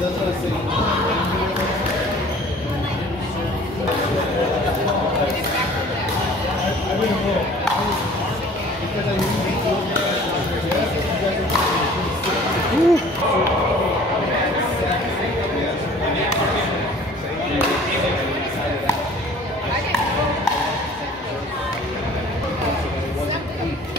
that's what I say. I, I didn't know. Because I knew before.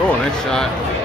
Oh, nice shot.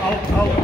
아웃 아웃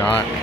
shot.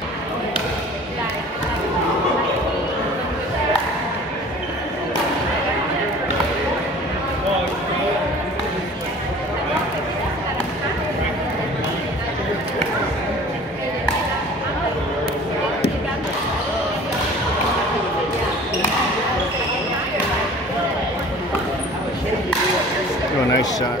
Nice shot.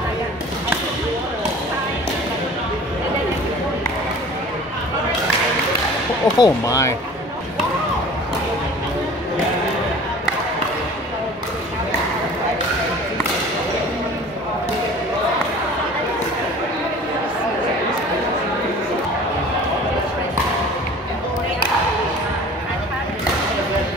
Oh, oh my.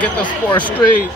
Get the score straight.